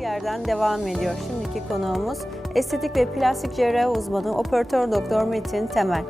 yerden devam ediyor. Şimdiki konuğumuz estetik ve plastik cerrahi uzmanı operatör doktor Metin Temel.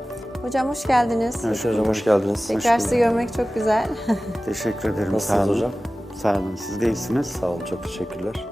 Hocam hoş geldiniz. Evet hocam hoş geldiniz. Tekrar sizi görmek çok güzel. Teşekkür ederim. Nasılsınız sağ olun. hocam? Sağ olun. Siz de iyisiniz. Sağ olun çok teşekkürler.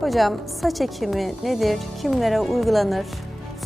Hocam saç ekimi nedir? Kimlere uygulanır?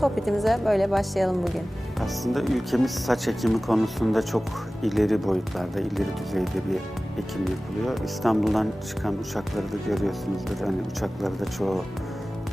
Sohbetimize böyle başlayalım bugün. Aslında ülkemiz saç ekimi konusunda çok ileri boyutlarda, ileri düzeyde bir ekim yapılıyor. İstanbul'dan çıkan uçakları da görüyorsunuzdur. Hani uçaklarda çoğu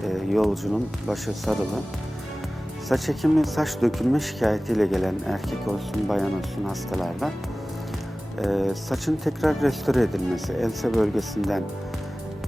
e, yolcunun başı sarılı. Saç ekimi, saç dökülme şikayetiyle gelen erkek olsun, bayan olsun hastalarda e, saçın tekrar restore edilmesi, ense bölgesinden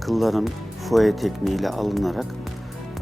kılların fuye tekniğiyle alınarak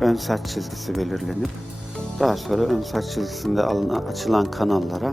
ön saç çizgisi belirlenip daha sonra ön saç çizgisinde açılan kanallara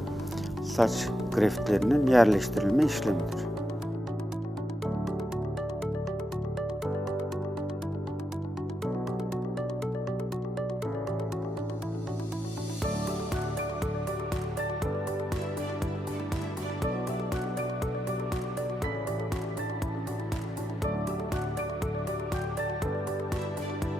saç greftlerinin yerleştirilme işlemidir.